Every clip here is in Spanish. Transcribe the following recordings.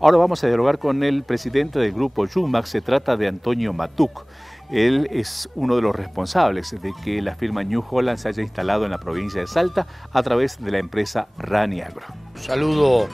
Ahora vamos a dialogar con el presidente del grupo Yumac, se trata de Antonio Matuc. Él es uno de los responsables de que la firma New Holland se haya instalado en la provincia de Salta a través de la empresa Rani Agro. Saludo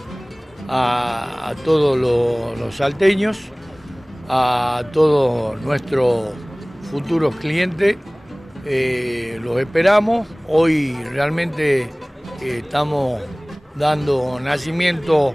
a, todos los, salteños, a todos nuestros futuros clientes. Eh, los esperamos. Hoy realmente eh, estamos dando nacimiento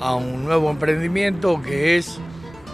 a un nuevo emprendimiento que es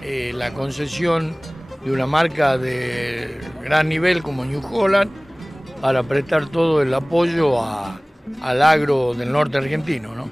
eh, la concesión de una marca de gran nivel como New Holland para prestar todo el apoyo al agro del norte argentino. ¿no?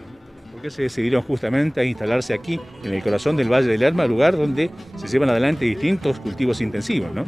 ¿Por qué se decidieron justamente a instalarse aquí, en el corazón del Valle del Lerma, lugar donde se llevan adelante distintos cultivos intensivos? ¿no?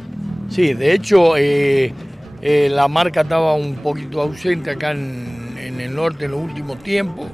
Sí, de hecho eh, eh, la marca estaba un poquito ausente acá en, el norte en los últimos tiempos.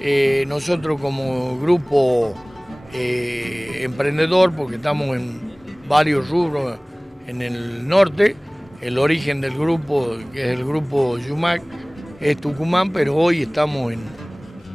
Eh, nosotros como grupo emprendedor, porque estamos en varios rubros en el norte. El origen del grupo, que es el grupo Yumac, es Tucumán, pero hoy estamos en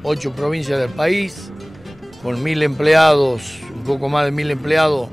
ocho provincias del país, con mil empleados, un poco más de mil empleados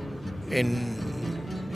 en,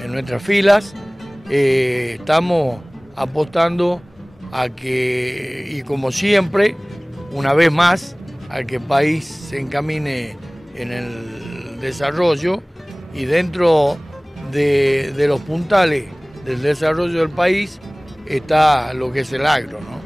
nuestras filas. Eh, estamos apostando a que, y como siempre, una vez más, a que el país se encamine en el desarrollo y dentro de, los puntales del desarrollo del país está lo que es el agro, ¿no?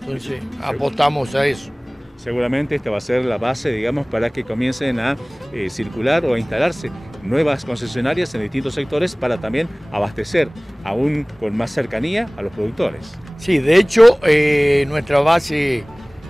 Entonces apostamos a eso. Seguramente esta va a ser la base, digamos, para que comiencen a eh, circular o a instalarse nuevas concesionarias en distintos sectores para también abastecer aún con más cercanía a los productores. Sí, de hecho, eh, nuestra base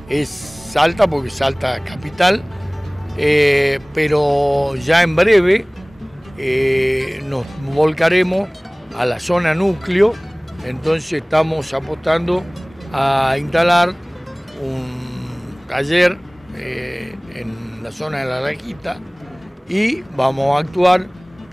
es Salta, porque Salta capital, eh, pero ya en breve eh, nos volcaremos a la zona núcleo, entonces estamos apostando a instalar un taller eh, en la zona de la Rajita y vamos a actuar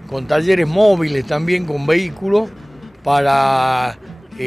con talleres móviles también con vehículos para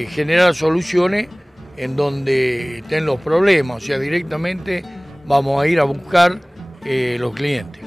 generar soluciones en donde estén los problemas, o sea, directamente vamos a ir a buscar los clientes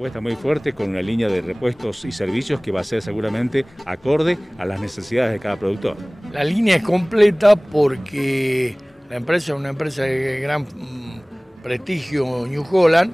apuesta muy fuerte con una línea de repuestos y servicios que va a ser seguramente acorde a las necesidades de cada productor. La línea es completa porque la empresa es una empresa de gran mm, prestigio New Holland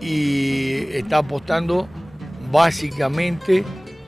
y está apostando básicamente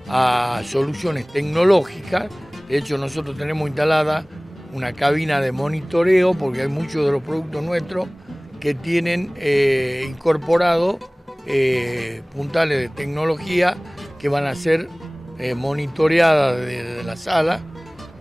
a soluciones tecnológicas. De hecho, nosotros tenemos instalada una cabina de monitoreo porque hay muchos de los productos nuestros que tienen eh, incorporado eh, puntales de tecnología que van a ser eh, monitoreadas desde la sala.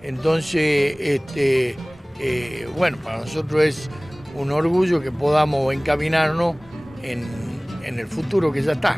Entonces, este, eh, bueno, para nosotros es un orgullo que podamos encaminarnos en, el futuro que ya está.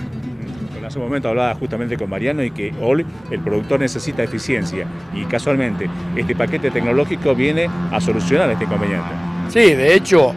En hace un momento hablaba justamente con Mariano y que hoy el productor necesita eficiencia y casualmente este paquete tecnológico viene a solucionar este inconveniente. Sí, de hecho,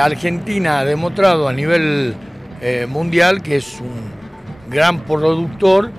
Argentina ha demostrado a nivel eh, mundial, que es un gran productor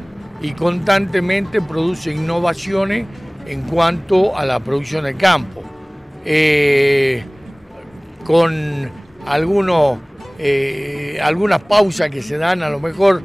y constantemente produce innovaciones en cuanto a la producción de campo. Eh, con algunos, eh, algunas pausas que se dan a lo mejor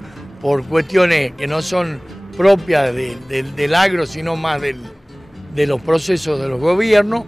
por cuestiones que no son propias del agro, sino más de los procesos de los gobiernos,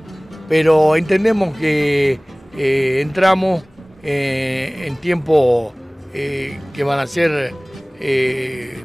pero entendemos que entramos en tiempo eh, que van a ser eh,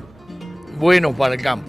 buenos para el campo.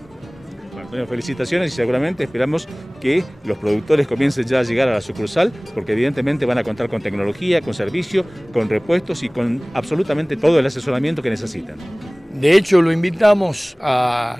Bueno, felicitaciones y seguramente esperamos que los productores comiencen ya a llegar a la sucursal, porque evidentemente van a contar con tecnología, con servicio, con repuestos y con absolutamente todo el asesoramiento que necesitan. De hecho, lo invitamos a,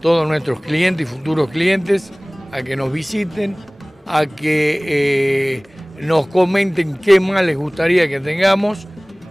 todos nuestros clientes y futuros clientes a que nos visiten, a que eh, nos comenten qué más les gustaría que tengamos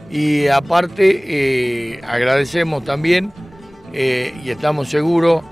y aparte eh, agradecemos también eh, y estamos seguros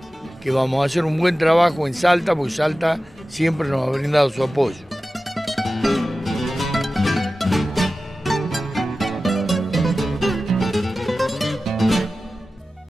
que vamos a hacer un buen trabajo en Salta, porque Salta siempre nos ha brindado su apoyo.